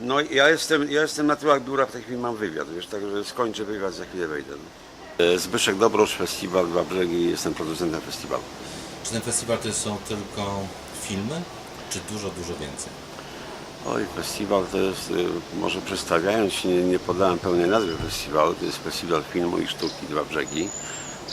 No i ja jestem, ja jestem na tyłach biura, w tej chwili mam wywiad, wiesz, także skończę wywiad, za chwilę wejdę. No. E, Zbyszek Dobrosz, Festiwal Dwa Brzegi, jestem producentem festiwalu. Czy ten festiwal to są tylko filmy, czy dużo, dużo więcej? Oj, festiwal to jest, y, może przedstawiając się, nie, nie podałem pełnej nazwy festiwalu, to jest Festiwal Filmu i Sztuki Dwa Brzegi.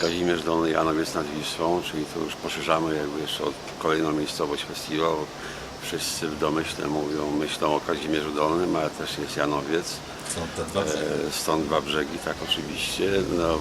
Kazimierz Dolny Janowiec nad Wisłą, czyli to już poszerzamy jakby jeszcze od kolejną miejscowość festiwalu. Wszyscy w domyśle mówią, myślą o Kazimierzu Dolnym, ale też jest Janowiec. Są te dwa brzegi. E, Stąd dwa brzegi, tak oczywiście. No,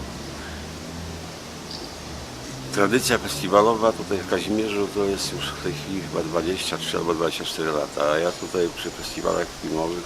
tradycja festiwalowa tutaj w Kazimierzu to jest już w tej chwili chyba 23 albo 24 lata, a ja tutaj przy festiwalach filmowych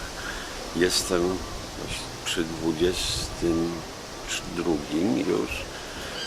jestem przy 22 już.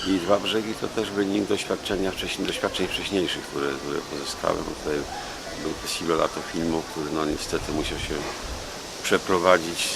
I dwa brzegi to też wynik doświadczenia wcześniej, doświadczeń wcześniejszych, które, które pozyskałem. Tutaj był festiwal Lato Filmu, który no niestety musiał się przeprowadzić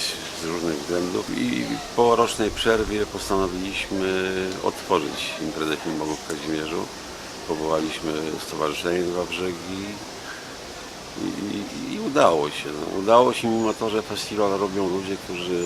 z różnych względów i po rocznej przerwie postanowiliśmy otworzyć imprezę filmową w Kazimierzu. Powołaliśmy Stowarzyszenie Dwa Brzegi i, i, i udało się. No, udało się mimo to, że festiwal robią ludzie, którzy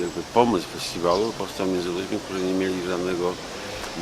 jakby pomysł festiwalu powstał między ludźmi, którzy nie mieli żadnego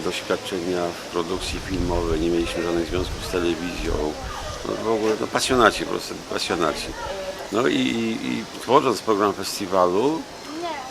doświadczenia w produkcji filmowej, nie mieliśmy żadnych związków z telewizją. No, w ogóle no, pasjonaci po prostu, pasjonaci. No i, i, i tworząc program festiwalu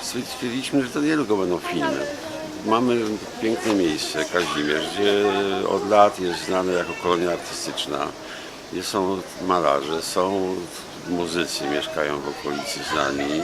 stwierdziliśmy, że to nie tylko będą filmy. Mamy piękne miejsce, Kazimierz, gdzie od lat jest znane jako kolonia artystyczna. Gdzie są malarze, są muzycy, mieszkają w okolicy z nami.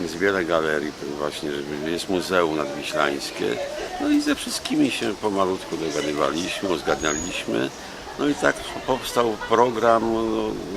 Jest wiele galerii właśnie, jest muzeum nadwiślańskie. No i ze wszystkimi się pomalutku dogadywaliśmy, uzgadnialiśmy. No i tak powstał program, no,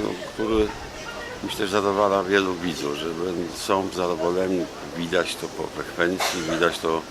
no, który myślę, zadowala wielu widzów, że są zadowoleni, widać to po frekwencji, widać to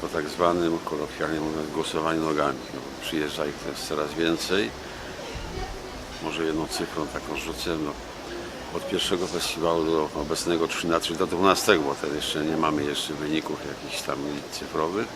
po tak zwanym, kolokwialnie mówiąc, głosowaniu nogami. No, przyjeżdża ich teraz coraz więcej. Może jedną cyfrą taką rzucę, no, od pierwszego festiwalu do obecnego 13 do 12, bo teraz jeszcze nie mamy jeszcze wyników jakichś tam cyfrowych.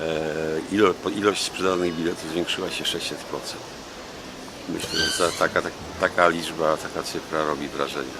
E, ilo, ilość sprzedanych biletów zwiększyła się 600%. Myślę, że ta, taka, tak, taka liczba, taka cyfra robi wrażenie.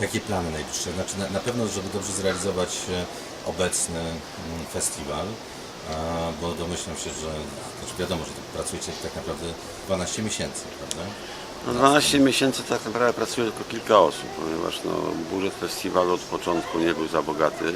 Jakie plany najbliższe? Znaczy na, na pewno, żeby dobrze zrealizować e, obecny mm, festiwal, bo domyślam się, że znaczy wiadomo, że pracujecie tak naprawdę 12 miesięcy, prawda? No 12 miesięcy tak naprawdę pracuje tylko kilka osób, ponieważ no, budżet festiwalu od początku nie był za bogaty.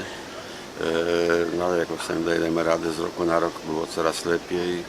E, No ale jak ostatnio dajemy radę, z roku na rok było coraz lepiej. E,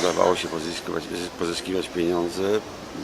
Udawało się pozyskiwać, pozyskiwać pieniądze.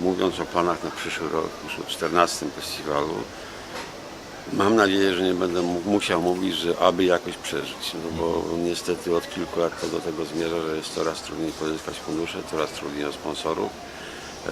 Mówiąc o planach na przyszły rok, już o 14 festiwalu, Mam nadzieję, że nie będę musiał mówić, że aby jakoś przeżyć, no bo niestety od kilku lat to do tego zmierza, że jest coraz trudniej pozyskać fundusze, coraz trudniej o sponsorów. E,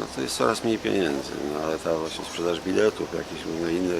no to jest coraz mniej pieniędzy, no ale ta właśnie sprzedaż biletów, jakieś inne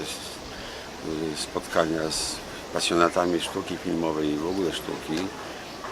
spotkania z pasjonatami sztuki filmowej i w ogóle sztuki,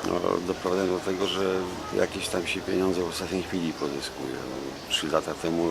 no, doprowadzają do tego, że jakieś tam się pieniądze w ostatniej chwili pozyskuje. No, Trzy lata temu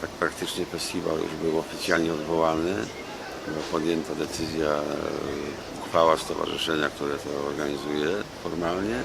tak praktycznie festiwal już był oficjalnie odwołany. Była podjęta decyzja, e, uchwała stowarzyszenia, które to organizuje formalnie.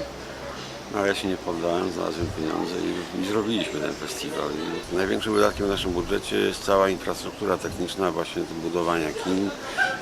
Ale ja się nie poddałem, znalazłem pieniądze i, i zrobiliśmy ten festiwal. I największym wydatkiem w naszym budżecie jest cała infrastruktura techniczna właśnie do budowania kin,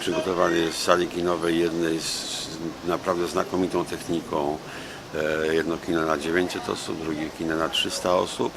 przygotowanie sali kinowej jednej z z naprawdę znakomitą techniką. E, Jedno kino na 900 osób, drugie kino na 300 osób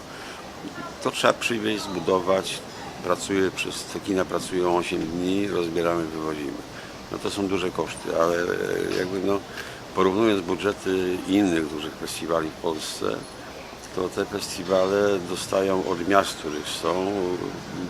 to trzeba przywieźć, zbudować. Pracuje przez te kina pracują 8 dni, rozbieramy, wywozimy. No to są duże koszty, ale e, jakby no, porównując budżety innych dużych festiwali w Polsce, to te festiwale dostają od miast, których są,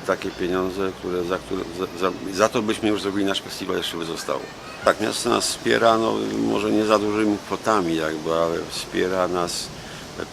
takie pieniądze, które za, które, za, za, to byśmy już zrobili nasz festiwal, jeszcze by zostało. Tak, miasto nas wspiera, no, może nie za dużymi kwotami jakby, ale wspiera nas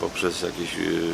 poprzez jakieś y,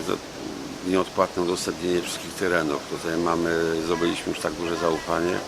nieodpłatne udostępnienie wszystkich terenów. Tutaj mamy, zdobyliśmy już tak duże zaufanie,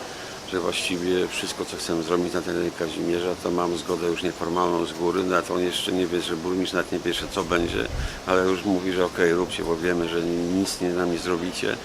że właściwie wszystko, co chcemy zrobić na terenie Kazimierza, to mam zgodę już nieformalną z góry, nawet on jeszcze nie wie, że burmistrz nawet nie wie jeszcze co będzie, ale już mówi, że okej, róbcie, bo wiemy, że nic nie nam nie zrobicie,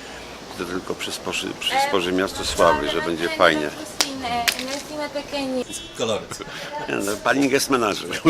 to tylko przysporzy, przysporzy miasto sławy, że będzie fajnie. Koloryt. No, Pani jest menadżer.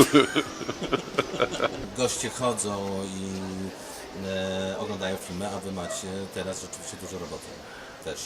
Goście chodzą i e, oglądają filmy, a wy macie teraz rzeczywiście dużo roboty. też,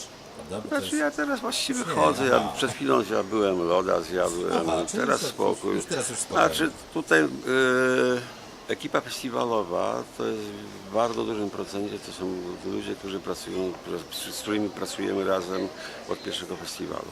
prawda? Bo to Znaczy jest- ja teraz właściwie Nie, wychodzę, ja aha. przed chwilą zjadłem loda, zjadłem, Aha, czyli teraz już- spokój. już teraz już. Znaczy tutaj e, ekipa festiwalowa to jest w bardzo dużym procencie, to są ludzie, którzy pracują, z którymi pracujemy razem od pierwszego festiwalu.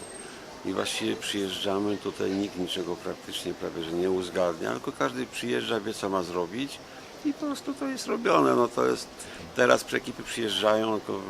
I właściwie przyjeżdżamy, tutaj nikt niczego praktycznie prawie że nie uzgadnia, tylko każdy przyjeżdża, wie co ma zrobić i po prostu to jest robione. No to jest, teraz przy ekipy przyjeżdżają, tylko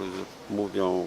mówią,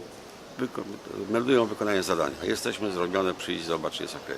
meldują wykonanie zadania. Jesteśmy zrobione, przyjść, zobacz, jest ok.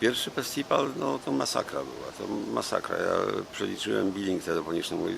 Pierwszy festiwal, no to masakra była, to masakra. Ja przeliczyłem billing telefoniczny mój.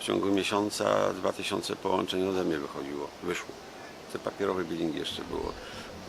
W ciągu miesiąca 2000 połączeń ode mnie wychodziło, wyszło. Te papierowe billing jeszcze było.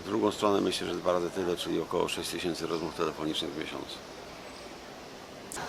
W drugą stronę myślę, że dwa razy tyle, czyli około 6000 rozmów telefonicznych w miesiącu.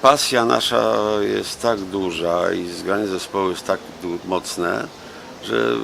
Pasja nasza jest tak duża i zgranie zespołu jest tak mocne, że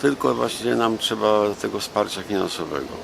tylko właściwie nam trzeba tego wsparcia finansowego.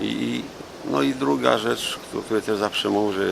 I, no i druga rzecz, o której też zawsze mówię,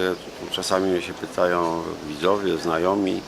czasami mnie się pytają widzowie, znajomi,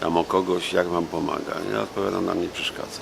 tam o kogoś, jak wam pomaga. Ja odpowiadam, nam nie przeszkadza.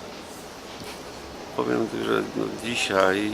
Powiem że no dzisiaj,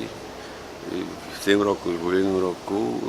w tym roku, w ubiegłym roku,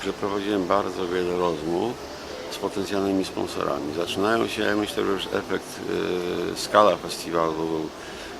przeprowadziłem bardzo wiele rozmów z potencjalnymi sponsorami. Zaczynają się, myślę, że już efekt, y, skala festiwalu,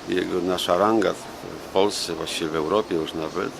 jego nasza ranga w Polsce, właściwie w Europie już nawet,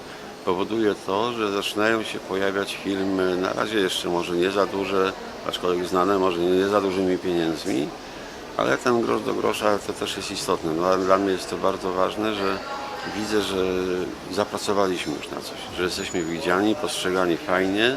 powoduje to, że zaczynają się pojawiać filmy, na razie jeszcze może nie za duże, aczkolwiek znane, może nie za dużymi pieniędzmi, ale ten grosz do grosza to też jest istotne. Dla, dla mnie jest to bardzo ważne, że widzę, że zapracowaliśmy już na coś, że jesteśmy widziani, postrzegani fajnie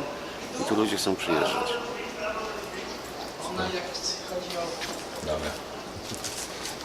i tu ludzie chcą przyjeżdżać.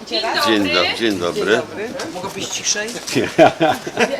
Dzień Dzień, dobry. do, dzień dobry. Mogę być ciszej? Ja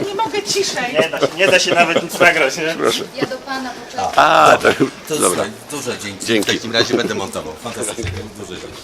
nie mogę ciszej. Nie da, się, nie da się nawet nic nagrać, nie? Proszę. Ja do pana poczekam. A, to, To dobra. słuchaj, duże dzięki. Dzięki. W takim razie będę montował. Fantastycznie, duże dzięki.